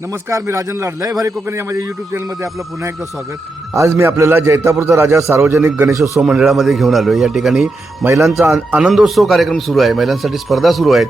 नमस्कार मी राजन लाड. लय भारी कोकणी या माझ्या यूट्यूब चॅनलमध्ये आपलं पुन्हा एकदा स्वागत. आज मी आपल्याला जैतापूरचा राजा सार्वजनिक गणेशोत्सव मंडळामध्ये घेऊन आलो या ठिकाणी महिलांचा आनंदोत्सव कार्यक्रम सुरू आहे. महिलांसाठी स्पर्धा सुरू आहेत.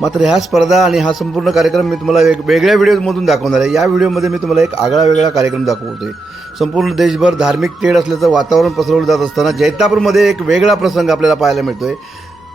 मात्र ह्या स्पर्धा आणि हा संपूर्ण कार्यक्रम मी तुम्हाला वेग वेगळ्या व्हिडिओमधून दाखवणार आहे. या व्हिडिओमध्ये मी तुम्हाला एक आगळा वेगळा कार्यक्रम दाखवतोय. संपूर्ण देशभर धार्मिक तेढ असल्याचं वातावरण पसरवलं जात असताना जैतापूरमध्ये एक वेगळा प्रसंग आपल्याला पाहायला मिळतोय.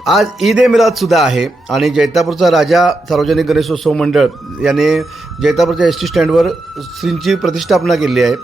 आज ईद ए मिलाद सुद्धा आहे आणि जैतापूरचा राजा सार्वजनिक गणेशोत्सव मंडळ याने जैतापूरच्या एस टी स्टँडवर श्रींची प्रतिष्ठापना केली आहे.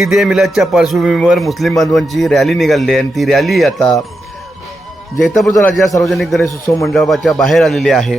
ईद ए मिलादच्या पार्श्वभूमीवर मुस्लिम बांधवांची रॅली निघाली आहे आणि ती रॅली आता जैतापूरचा राजा सार्वजनिक गणेशोत्सव मंडळाच्या बाहेर आलेली आहे.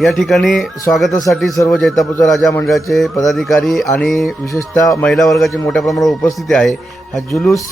या ठिकाणी स्वागतासाठी सर्व जैतापूरचा राजा मंडळाचे पदाधिकारी आणि विशेषतः महिला वर्गाची मोठ्या प्रमाणावर उपस्थिती आहे. हा जुलूस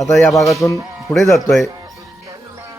आता या भागातून पुढे जातो आहे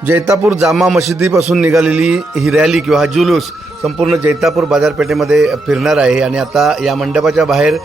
जैतापूर जामा मशिदीपासून निघालेली ही रॅली किंवा हा जुलूस संपूर्ण जैतापूर बाजारपेठेमध्ये फिरणार आहे. आणि आता या मंडपाच्या बाहेर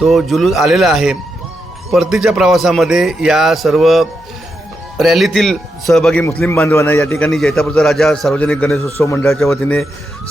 तो जुलूस आलेला आहे. परतीच्या प्रवासामध्ये या सर्व रॅलीतील सहभागी मुस्लिम बांधवांना या ठिकाणी जैतापूरचा राजा सार्वजनिक गणेशोत्सव मंडळाच्या वतीने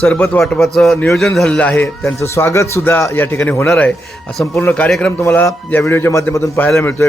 सरबत वाटपाचं नियोजन झालेलं आहे. त्यांचं स्वागतसुद्धा या ठिकाणी होणार आहे. हा संपूर्ण कार्यक्रम तुम्हाला या व्हिडिओच्या माध्यमातून पाहायला मिळतोय.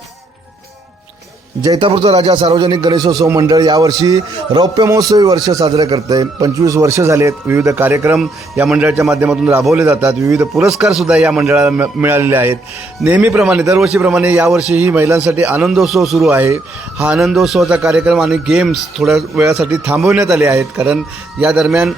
जैतापूरचा राजा सार्वजनिक गणेशोत्सव मंडळ यावर्षी रौप्य महोत्सवी वर्ष साजरं करते. पंचवीस वर्ष झालेत. विविध कार्यक्रम या मंडळाच्या माध्यमातून राबवले जातात. विविध पुरस्कारसुद्धा या मंडळाला मिळालेले आहेत. नेहमीप्रमाणे दरवर्षीप्रमाणे यावर्षीही महिलांसाठी आनंदोत्सव सुरू आहे. हा आनंदोत्सवाचा कार्यक्रम आणि गेम्स थोड्या वेळासाठी थांबवण्यात आले आहेत. कारण या दरम्यान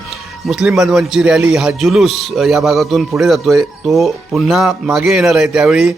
मुस्लिम बांधवांची रॅली हा जुलूस या भागातून पुढे जातो आहे तो पुन्हा मागे येणार आहे. त्यावेळी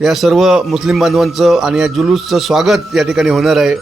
या सर्व मुस्लिम बांधवांचं आणि या जुलूसचं स्वागत या ठिकाणी होणार आहे.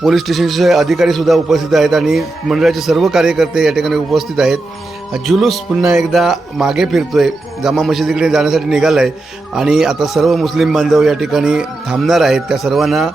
पोलीस स्टेशनचे अधिकारीसुद्धा उपस्थित आहेत आणि मंडळाचे सर्व कार्यकर्ते या ठिकाणी उपस्थित आहेत. जुलूस पुन्हा एकदा मागे फिरतो आहे जामा मशिदीकडे जाण्यासाठी निघाला आहे आणि आता सर्व मुस्लिम बांधव या ठिकाणी थांबणार आहेत. त्या सर्वांना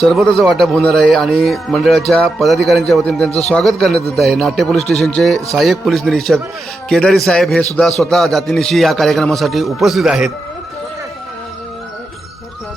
सरबताचं वाटप होणार आहे आणि मंडळाच्या पदाधिकाऱ्यांच्या वतीने त्यांचं स्वागत करण्यात येत आहे. नाट्य पोलीस स्टेशनचे सहाय्यक पोलीस निरीक्षक केदारी साहेब हे सुद्धा स्वतः जातीनिशी या कार्यक्रमासाठी उपस्थित आहेत.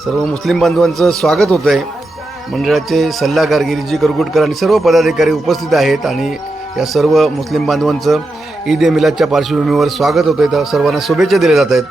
सर्व मुस्लिम बांधवांचं स्वागत होतं आहे मंडळाचे सल्लागार गिरीजी करगुटकर आणि सर्व पदाधिकारी उपस्थित आहेत आणि या सर्व मुस्लिम बांधवांचं ईद ए मिलादच्या पार्श्वभूमीवर स्वागत होतं आहे तर सर्वांना शुभेच्छा दिल्या जात आहेत.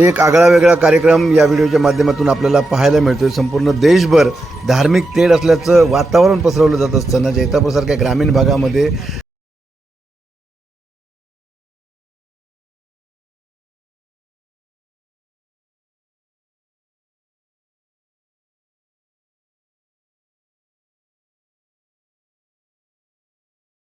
एक आगळा वेगळा कार्यक्रम या व्हिडिओच्या माध्यमातून आपल्याला पाहायला मिळतो संपूर्ण देशभर धार्मिक तेढ असल्याचं वातावरण पसरवलं जात असताना जैतापूरसारख्या ग्रामीण भागामध्ये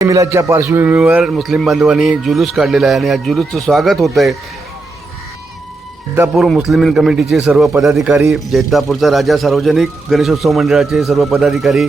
मिलादच्या पार्श्वभूमीवर मुस्लिम बांधवांनी जुलूस काढलेला आहे आणि या जुलूसचं स्वागत होत आहे जैतापूर मुस्लिम कमिटीचे सर्व पदाधिकारी जैतापूरचा राजा सार्वजनिक गणेशोत्सव मंडळाचे सर्व पदाधिकारी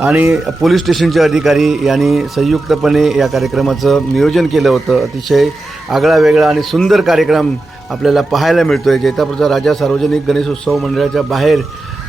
आणि पोलीस स्टेशनचे अधिकारी यांनी संयुक्तपणे या कार्यक्रमाचं नियोजन केलं होतं. अतिशय आगळा वेगळा आणि सुंदर कार्यक्रम आपल्याला पाहायला मिळतो आहे जैतापूरचा राजा सार्वजनिक गणेशोत्सव मंडळाच्या बाहेर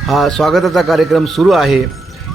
हा स्वागताचा कार्यक्रम सुरू आहे.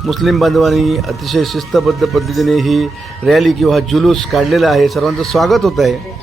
मुस्लिम बांधवांनी अतिशय शिस्तबद्ध पद्धतीने ही रॅली किंवा जुलूस काढलेला आहे. सर्वांचं स्वागत होत आहे.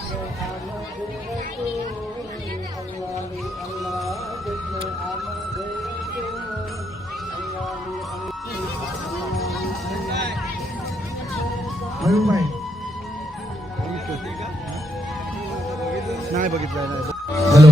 नाही बघितलं नाही हॅलो.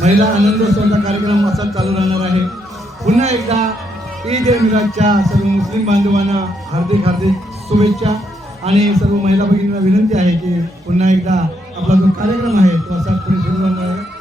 महिला आनंदोत्सवाचा कार्यक्रम असाच चालू राहणार आहे. पुन्हा एकदा ईद ए मिलादच्या सर्व मुस्लिम बांधवांना हार्दिक हार्दिक शुभेच्छा. आणि सर्व महिला भगिनींना विनंती आहे की पुन्हा एकदा आपला जो कार्यक्रम आहे तो असा पुढे सुरू राहणार आहे.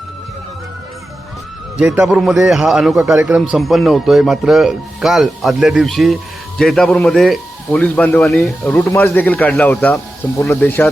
जैतापूरमध्ये हा अनोखा कार्यक्रम संपन्न होतोय. मात्र काल आदल्या दिवशी जैतापूरमध्ये पोलीस बांधवांनी रूटमार्च देखील काढला होता. संपूर्ण देशात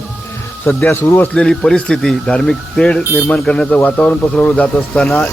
सध्या सुरू असलेली परिस्थिती धार्मिक तेढ निर्माण करण्याचं वातावरण पसरवलं जात असताना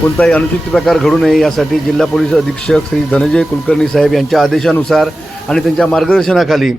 कोणताही अनुचित प्रकार घडू नये यासाठी जिल्हा पोलीस अधीक्षक श्री धनंजय कुलकर्णी साहेब यांच्या आदेशानुसार आणि त्यांच्या मार्गदर्शनाखाली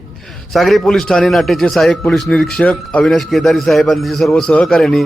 सागरी पोलीस ठाणे नाट्याचे सहाय्यक पोलीस निरीक्षक अविनाश केदारी साहेब आणि त्यांच्या सर्व सहकाऱ्यांनी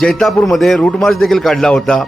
जैतापूरमध्ये रूट मार्च देखील काढला होता.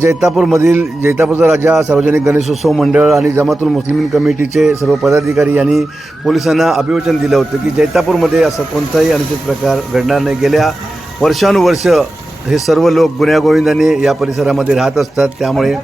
जैतापूरमधील जैतापूरचा राजा सार्वजनिक गणेशोत्सव मंडळ आणि जमातुल मुस्लिम कमिटीचे सर्व पदाधिकारी यांनी पोलिसांना अभिवचन दिलं होतं की जैतापूरमध्ये असा कोणताही अनुचित प्रकार घडणार नाही. गेल्या वर्षानुवर्ष हे सर्व लोक गुण्यागोविंदाने या परिसरामध्ये राहत असतात. त्यामुळे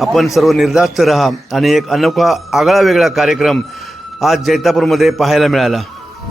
आपण सर्व निर्धास्त राहा आणि एक अनोखा आगळा वेगळा कार्यक्रम आज जैतापूरमध्ये पाहायला मिळाला.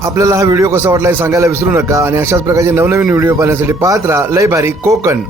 आपल्याला हा व्हिडिओ कसा वाटला हे सांगायला विसरू नका आणि अशाच प्रकारचे नवनवीन व्हिडिओ पाहण्यासाठी पाहत राहा लय भारी कोकण.